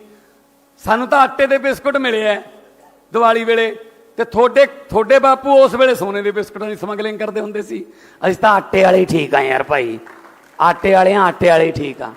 ਸਾਨੂੰ ਤਾਂ ਆਟੇ ਦੇ ਬਿਸਕੁਟ ਮਿਲੇ ਐ ਦੀਵਾਲੀ ਵੇਲੇ ਤੇ ਤੁਹਾਡੇ ਤੁਹਾਡੇ ਬਾਪੂ ਉਸ ਵੇਲੇ ਸੋਨੇ ਦੇ ਬਿਸਕੁਟਾਂ ਦੀ ਸਮਗਲਿੰਗ ਕਰਦੇ ਹੁੰਦੇ ਸੀ। ਅਸੀਂ ਤਾਂ ਆਟੇ ਵਾਲੇ ਹੀ ਠੀਕ ਆ ਯਾਰ ਭਾਈ। ਆਟੇ ਵਾਲੇ ਆ ਆਟੇ ਵਾਲੇ ਹੀ ਠੀਕ ਆ।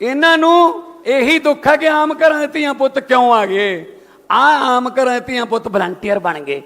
ਇਹਨਾਂ ਨੂੰ ਇਹੀ ਦੁੱਖ ਹੈ ਕਿ ਆਮ ਘਰਾਂ ਦੇ ਧੀਆਂ ਪੁੱਤ ਕਿਉਂ ਆ ਗਏ? ਆ ਆਮ ਘਰਾਂ ਦੇ ਧੀਆਂ ਪੁੱਤ ਵਲੰਟੀਅਰ ਬਣ ਗਏ।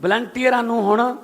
ਵਲੰਟੀਅਰਾਂ ਨੂੰ ਹੁਣ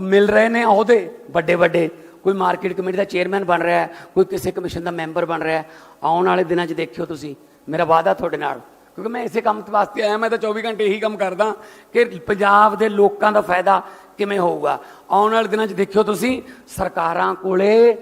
ਮਿਲ ਰਹੇ ਨੇ ਅਹੁਦੇ ਵੱਡੇ ਵੱਡੇ ਕੋਈ ਮਾਰਕੀਟ ਕਮੇਟੀ ਦਾ ਚੇਅਰਮੈਨ ਬਣ ਰਿਹਾ ਹੈ, ਕੋਈ ਕਿਸੇ ਕਮਿਸ਼ਨ ਦਾ ਮੈਂਬਰ ਬਣ ਰਿਹਾ ਹੈ। ਆਉਣ ਵਾਲੇ ਦਿਨਾਂ 'ਚ ਦੇਖਿਓ ਤੁਸੀਂ, ਮੇਰਾ ਵਾਅਦਾ ਤੁਹਾਡੇ ਨਾਲ। ਕਿਉਂਕਿ ਮੈਂ ਇਸੇ ਕੰਮ ਵਾਸਤੇ ਆਇਆ, ਮੈਂ ਤਾਂ 24 ਘੰਟੇ ਇਹੀ ਕੰਮ ਕਰਦਾ ਕਿ ਪੰਜਾਬ ਦੇ ਲੋਕਾਂ ਦਾ ਫਾਇਦਾ ਕਿਵੇਂ ਹੋਊਗਾ। ਆਉਣ ਵਾਲੇ ਦਿਨਾਂ 'ਚ ਦੇਖਿਓ ਤੁਸੀਂ, ਸਰਕਾਰਾਂ ਕੋਲੇ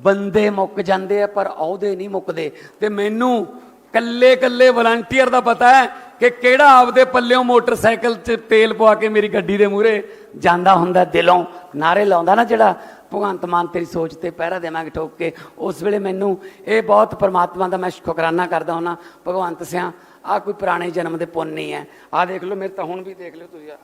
ਬੰਦੇ ਮੁੱਕ ਜਾਂਦੇ ਆ, ਪਰ ਅਹੁਦੇ ਨਹੀਂ ਮੁੱਕਦੇ। ਤੇ ਮੈਨੂੰ ਕੱਲੇ ਕੱਲੇ ਵਲੰਟੀਅਰ ਦਾ ਪਤਾ ਹੈ ਕਿ ਕਿਹੜਾ ਆਪਦੇ ਪੱਲਿਓਂ ਮੋਟਰਸਾਈਕਲ 'ਚ ਤੇਲ ਪਵਾ ਕੇ ਮੇਰੀ ਗੱਡੀ ਦੇ ਮੂਹਰੇ ਜਾਂਦਾ ਹੁੰਦਾ ਦਿਲੋਂ। ਨਾਰੇ ਲਾਉਂਦਾ ਨਾ ਜਿਹੜਾ, ਭਗਵੰਤ ਮਾਨ, ਤੇਰੀ ਸੋਚ ਤੇ ਪਹਿਰਾ ਦੇਵਾਂਗੇ ਠੋਕ ਕੇ। ਉਸ ਵੇਲੇ ਮੈਨੂੰ ਇਹ ਬਹੁਤ ਪਰਮਾਤਮਾ ਦਾ ਮੈਂ ਸ਼ੁਕਰਾਨਾ ਕਰਦਾ ਹਾਂ ਭਗਵੰਤ ਸਿਆ ਆ ਕੋਈ ਪੁਰਾਣੇ ਜਨਮ ਦੇ ਪੁੰਨ ਨਹੀਂ ਹੈ। ਆ ਦੇਖ ਲਓ, ਮੇਰੇ ਤਾਂ ਹੁਣ ਵੀ ਦੇਖ ਲਿਓ ਤੁਸੀਂ ਆ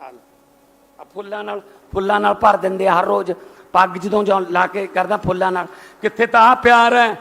ਆ ਫੁੱਲਾਂ ਨਾਲ ਫੁੱਲਾਂ ਨਾਲ ਭਰ ਦਿੰਦੇ ਆ ਹਰ ਰੋਜ਼। ਪੱਗ ਜਦੋਂ ਜਾਂ ਲਾ ਕੇ ਕਰਦਾ ਫੁੱਲਾਂ ਨਾਲ। ਕਿੱਥੇ ਤਾਂ ਆ ਪਿਆਰ ਹੈ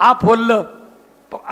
ਆ ਫੁੱਲ।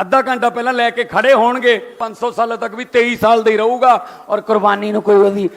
ਅੱਧਾ ਘੰਟਾ ਪਹਿਲਾਂ ਲੈ ਕੇ ਖੜੇ ਹੋਣਗੇ। 500 ਸਾਲਾਂ ਤੱਕ ਵੀ 23 ਸਾਲ ਦਾ ਹੀ ਰਹੂਗਾ ਔਰ ਕੁਰਬਾਨੀ ਨੂੰ ਕੋਈ ਉਹਦੀ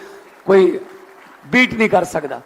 ਕੋਈ ਬੀਟ ਨਹੀਂ ਕਰ ਸਕਦਾ।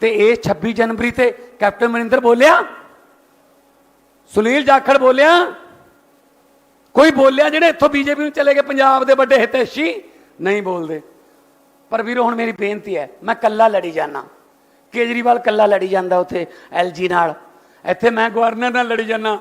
ਤੇ ਇਹ 26 ਜਨਵਰੀ ਤੇ ਕੈਪਟਨ ਮਨਿੰਦਰ ਬੋਲਿਆ, ਸੁਨੀਲ ਜਾਖੜ ਬੋਲਿਆ, ਕੋਈ ਬੋਲਿਆ ਜਿਹੜੇ ਇੱਥੋਂ ਬੀਜੇਪੀ ਨੂੰ ਚਲੇ ਗਏ ਪੰਜਾਬ ਦੇ ਵੱਡੇ ਹਿਤੈਸ਼ੀ, ਨਹੀਂ ਬੋਲਦੇ। ਪਰ ਵੀਰੋ, ਹੁਣ ਮੇਰੀ ਬੇਨਤੀ ਹੈ, ਮੈਂ ਕੱਲਾ ਲੜੀ ਜਾਣਾ ਕੇਜਰੀਵਾਲ ਕੱਲਾ ਲੜੀ ਜਾਂਦਾ ਉੱਥੇ ਐਲਜੀ ਨਾਲ। ਇੱਥੇ ਮੈਂ ਗਵਰਨਰ ਨਾਲ ਲੜੀ ਜਾਣਾ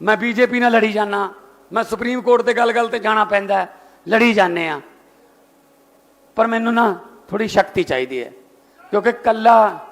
ਮੈਂ ਬੀਜੇਪੀ ਨਾਲ ਲੜੀ ਜਾਣਾ ਮੈਂ ਸੁਪਰੀਮ ਕੋਰਟ ਤੇ ਗੱਲ-ਗੱਲ ਤੇ ਜਾਣਾ ਪੈਂਦਾ ਲੜੀ ਜਾਂਦੇ ਆ ਪਰ ਮੈਨੂੰ ਨਾ ਥੋੜੀ ਸ਼ਕਤੀ ਚਾਹੀਦੀ ਹੈ, ਕਿਉਂਕਿ ਕੱਲਾ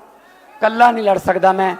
ਕੱਲਾ ਨਹੀਂ ਲੜ ਸਕਦਾ ਮੈਂ।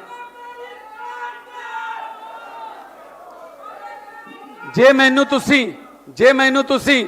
ਜੇ ਮੈਨੂੰ ਤੁਸੀਂ, ਜੇ ਮੈਨੂੰ ਤੁਸੀਂ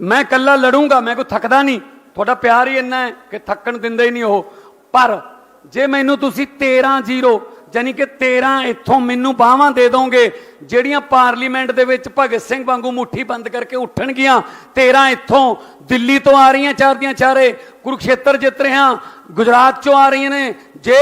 ਮੈਂ ਇਕੱਲਾ ਲੜੂੰਗਾ, ਮੈਂ ਕੋਈ ਥੱਕਦਾ ਨਹੀਂ। ਤੁਹਾਡਾ ਪਿਆਰ ਹੀ ਇੰਨਾ ਹੈ ਕਿ ਥੱਕਣ ਦਿੰਦੇ ਹੀ ਨਹੀਂ ਉਹ। ਪਰ ਜੇ ਮੈਨੂੰ ਤੁਸੀਂ 13 ਜ਼ੀਰੋ ਯਾਨੀ ਕਿ 13 ਇੱਥੋਂ ਮੈਨੂੰ ਬਾਹਾਂ ਦੇ ਦੋਗੇ, ਜਿਹੜੀਆਂ ਪਾਰਲੀਮੈਂਟ ਦੇ ਵਿੱਚ ਭਗਤ ਸਿੰਘ ਵਾਂਗੂ ਮੁੱਠੀ ਬੰਦ ਕਰਕੇ ਉੱਠਣਗੀਆਂ 13 ਇੱਥੋਂ ਦਿੱਲੀ ਤੋਂ ਆ ਰਹੀਆਂ ਚਾਰ ਦੀਆਂ ਚਾਰੇ ਕੁਰੂਖੇਤਰ ਜਿੱਤ ਰਿਹਾ ਗੁਜਰਾਤ ਚੋਂ ਆ ਰਹੀਆਂ ਨੇ, ਜੇ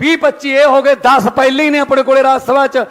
20 25 ਇਹ ਹੋ ਗਏ 10 ਪਹਿਲੇ ਹੀ ਨੇ ਆਪਣੇ ਕੋਲੇ ਰਾਜ ਸਭਾ 'ਚ।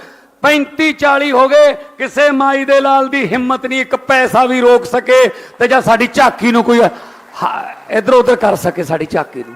35 40 ਹੋ ਗਏ, ਕਿਸੇ ਮਾਈ ਦੇ ਲਾਲ ਦੀ ਹਿੰਮਤ ਨਹੀਂ, ਇੱਕ ਪੈਸਾ ਵੀ ਰੋਕ ਸਕੇ ਤੇ ਜਾਂ ਸਾਡੀ ਝਾਕੀ ਨੂੰ ਕੋਈ ਇਧਰ ਉਧਰ ਕਰ ਸਕੇ ਸਾਡੀ ਝਾਕੀ ਨੂੰ।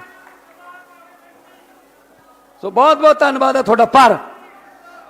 ਸੋ ਬਹੁਤ ਬਹੁਤ ਧੰਨਵਾਦ ਹੈ ਤੁਹਾਡਾ ਪਰ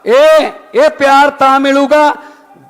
ਇਹ ਇਹ ਪਿਆਰ ਤਾਂ ਮਿਲੂਗਾ,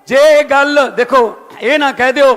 ਜੇ ਇਹ ਗੱਲ, ਦੇਖੋ, ਇਹ ਨਾ ਕਹਿ ਦਿਓ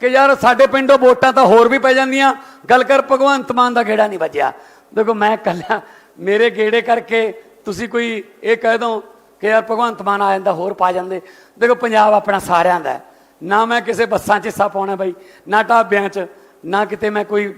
ਕਿ ਯਾਰ ਸਾਡੇ ਪਿੰਡੋਂ ਵੋਟਾਂ ਤਾਂ ਹੋਰ ਵੀ ਪੈ ਜਾਂਦੀਆਂ, ਗੱਲ ਕਰ ਭਗਵੰਤ ਮਾਨ ਦਾ ਗੇੜਾ ਨਹੀਂ ਵੱਜਿਆ। ਦੇਖੋ ਮੈਂ ਕੱਲਾ ਮੇਰੇ ਗੇੜੇ ਕਰਕੇ ਤੁਸੀਂ ਕੋਈ ਇਹ ਕਹਿ ਦੋ ਕਿ ਯਾਰ ਭਗਵੰਤ ਮਾਨ ਆ ਜਾਂਦਾ, ਹੋਰ ਪਾ ਜਾਂਦੇ। ਦੇਖੋ, ਪੰਜਾਬ ਆਪਣਾ ਸਾਰਿਆਂ ਦਾ ਨਾ ਮੈਂ ਕਿਸੇ ਬੱਸਾਂ 'ਚ ਹਿੱਸਾ ਪਾਉਣਾ ਬਾਈ, ਨਾ ਢਾਬਿਆਂ 'ਚ, ਨਾ ਕਿਤੇ ਮੈਂ ਕੋਈ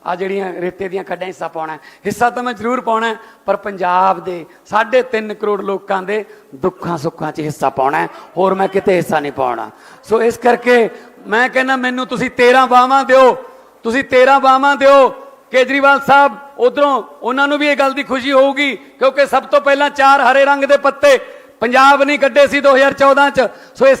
ਆ ਜਿਹੜੀਆਂ ਰੇਤੇ ਦੀਆਂ ਖੱਡਾਂ ਹਿੱਸਾ ਪਾਉਣਾ ਹਿੱਸਾ ਤਾਂ ਮੈਂ ਜ਼ਰੂਰ ਪਾਉਣਾ ਪਰ ਪੰਜਾਬ ਦੇ 3.5 ਕਰੋੜ ਲੋਕਾਂ ਦੇ ਦੁੱਖਾਂ ਸੁੱਖਾਂ 'ਚ ਹਿੱਸਾ ਪਾਉਣਾ ਹੋਰ ਮੈਂ ਕਿਤੇ ਹਿੱਸਾ ਨਹੀਂ ਪਾਉਣਾ। ਸੋ ਇਸ ਕਰਕੇ ਮੈਂ ਕਹਿੰਦਾ, ਮੈਨੂੰ ਤੁਸੀਂ 13 ਬਾਹਾਂ ਦਿਓ। ਤੁਸੀਂ 13 ਬਾਹਾਂ ਦਿਓ। ਕੇਜਰੀਵਾਲ ਸਾਹਿਬ, ਉਧਰੋਂ ਉਹਨਾਂ ਨੂੰ ਵੀ ਇਹ ਗੱਲ ਦੀ ਖੁਸ਼ੀ ਹੋਊਗੀ, ਕਿਉਂਕਿ ਸਭ ਤੋਂ ਪਹਿਲਾਂ ਚਾਰ ਹਰੇ ਰੰਗ ਦੇ ਪੱਤੇ ਪੰਜਾਬ ਨਹੀਂ ਕੱਢੇ ਸੀ 2014 ਚ। ਸੋ ਇਸ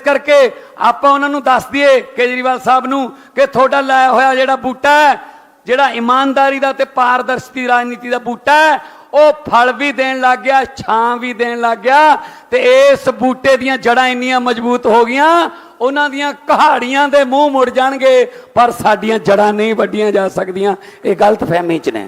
ਕਰਕੇ ਆਪਾਂ ਉਹਨਾਂ ਨੂੰ ਦੱਸ ਦਈਏ ਕੇਜਰੀਵਾਲ ਸਾਹਿਬ ਨੂੰ ਕਿ ਤੁਹਾਡਾ ਲਾਇਆ ਹੋਇਆ ਜਿਹੜਾ ਬੂਟਾ ਹੈ, ਜਿਹੜਾ ਇਮਾਨਦਾਰੀ ਦਾ ਤੇ ਪਾਰਦਰਸ਼ਤੀ ਰਾਜਨੀਤੀ ਦਾ ਬੂਟਾ ਹੈ, ਉਹ ਫਲ ਵੀ ਦੇਣ ਲੱਗ ਗਿਆ, ਛਾਂ ਵੀ ਦੇਣ ਲੱਗ ਗਿਆ ਤੇ ਇਸ ਬੂਟੇ ਦੀਆਂ ਜੜਾਂ ਇੰਨੀਆਂ ਮਜ਼ਬੂਤ ਹੋ ਗਈਆਂ ਉਹਨਾਂ ਦੀਆਂ ਕਹਾੜੀਆਂ ਦੇ ਮੂੰਹ ਮੁੜ ਜਾਣਗੇ ਪਰ ਸਾਡੀਆਂ ਜੜਾਂ ਨਹੀਂ ਵੱਡੀਆਂ ਜਾ ਸਕਦੀਆਂ ਇਹ ਗਲਤ ਫਹਿਮੀ ਚ ਨੇ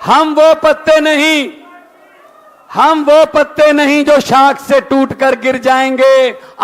हम वो पत्ते नहीं हम वो पत्ते नहीं जो शाख से टूट कर गिर जाएंगे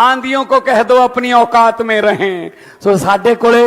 आंधियों को कह दो अपनी औकात में रहें ਸੋ ਸਾਡੇ ਕੋਲੇ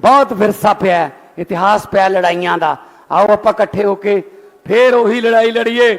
ਬਹੁਤ ਵਿਰਸਾ ਪਿਆ ਹੈ, ਇਤਿਹਾਸ ਪਿਆ ਲੜਾਈਆਂ ਦਾ ਆਓ ਆਪਾਂ ਇਕੱਠੇ ਹੋ ਕੇ ਫੇਰ ਉਹੀ ਲੜਾਈ ਲੜੀਏ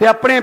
ਤੇ ਆਪਣੇ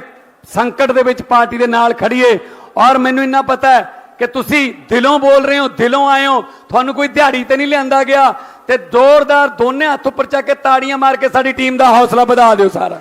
ਸੰਕਟ ਦੇ ਵਿੱਚ ਪਾਰਟੀ ਦੇ ਨਾਲ ਖੜੀਏ ਔਰ ਮੈਨੂੰ ਇੰਨਾ ਪਤਾ ਹੈ ਕਿ ਤੁਸੀਂ ਦਿਲੋਂ ਬੋਲ ਰਹੇ ਹੋ, ਦਿਲੋਂ ਆਏ ਹੋ, ਤੁਹਾਨੂੰ ਕੋਈ ਦਿਹਾੜੀ ਤੇ ਨਹੀਂ ਲਿਆਂਦਾ ਗਿਆ। ਤੇ ਜ਼ੋਰਦਾਰ ਦੋਨੇ ਹੱਥ ਉੱਪਰ ਚੱਕ ਕੇ ਤਾੜੀਆਂ ਮਾਰ ਕੇ ਸਾਡੀ ਟੀਮ ਦਾ ਹੌਸਲਾ ਵਧਾ ਦਿਓ ਸਾਰਾ।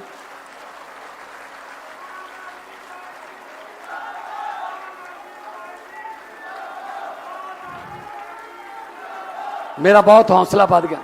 ਮੇਰਾ ਬਹੁਤ ਹੌਸਲਾ ਵੱਧ ਗਿਆ।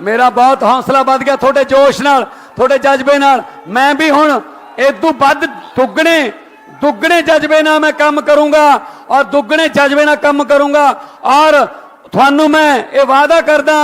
ਮੇਰਾ ਬਹੁਤ ਹੌਸਲਾ ਵੱਧ ਗਿਆ ਤੁਹਾਡੇ ਜੋਸ਼ ਨਾਲ, ਤੁਹਾਡੇ ਜਜ਼ਬੇ ਨਾਲ। ਮੈਂ ਵੀ ਹੁਣ ਇਦੋਂ ਵੱਧ ਦੁੱਗਣੇ ਦੁੱਗਣੇ ਜਜ਼ਬੇ ਨਾਲ ਮੈਂ ਕੰਮ ਕਰੂੰਗਾ ਔਰ ਦੁੱਗਣੇ ਜਜ਼ਬੇ ਨਾਲ ਕੰਮ ਕਰੂੰਗਾ ਔਰ ਤੁਹਾਨੂੰ ਮੈਂ ਇਹ ਵਾਅਦਾ ਕਰਦਾ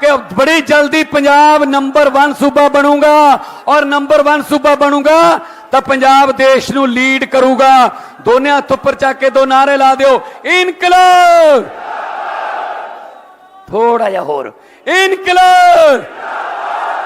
ਕਿ ਬੜੀ ਜਲਦੀ ਪੰਜਾਬ ਨੰਬਰ 1 ਸੂਬਾ ਬਣੂਗਾ ਔਰ ਨੰਬਰ 1 ਸੂਬਾ ਬਣੂਗਾ ਤਾਂ ਪੰਜਾਬ ਦੇਸ਼ ਨੂੰ ਲੀਡ ਕਰੂਗਾ ਦੋਨੇ ਹੱਥ ਉੱਪਰ ਚੱਕ ਕੇ ਦੋ ਨਾਰੇ ਲਾ ਦਿਓ ਇਨਕਲਾਬ ਥੋੜਾ ਜਿਹਾ ਹੋਰ ਇਨਕਲਾਬ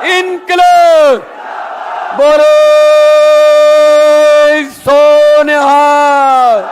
ਇਨਕਲਾਬ ਬੋਲੇ ਸੋਨਿਹਾਲ।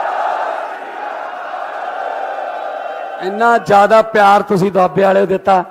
ਇੰਨਾ ਜ਼ਿਆਦਾ ਪਿਆਰ ਤੁਸੀਂ ਦੁਆਬੇ ਵਾਲੇ ਦਿੱਤਾ।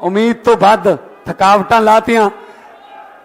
ਉਮੀਦ ਤੋਂ ਵੱਧ ਥਕਾਵਟਾਂ ਲਾਤੀਆਂ।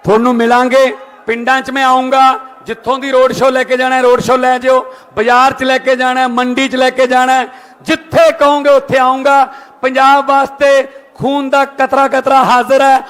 ਤੁਹਾਨੂੰ ਮਿਲਾਂਗੇ, ਪਿੰਡਾਂ 'ਚ ਮੈਂ ਆਉਂਗਾ ਜਿੱਥੋਂ ਦੀ ਰੋਡ ਸ਼ੋਅ ਲੈ ਕੇ ਜਾਣਾ ਹੈ, ਰੋਡ ਸ਼ੋਅ ਲੈ ਜਿਓ। ਬਾਜ਼ਾਰ 'ਚ ਲੈ ਕੇ ਜਾਣਾ ਹੈ, ਮੰਡੀ 'ਚ ਲੈ ਕੇ ਜਾਣਾ ਹੈ। ਜਿੱਥੇ ਕਹੋਗੇ, ਉੱਥੇ ਆਉਂਗਾ ਪੰਜਾਬ ਵਾਸਤੇ ਖੂਨ ਦਾ ਕਤਰਾ ਕਤਰਾ ਹਾਜ਼ਰ ਹੈ।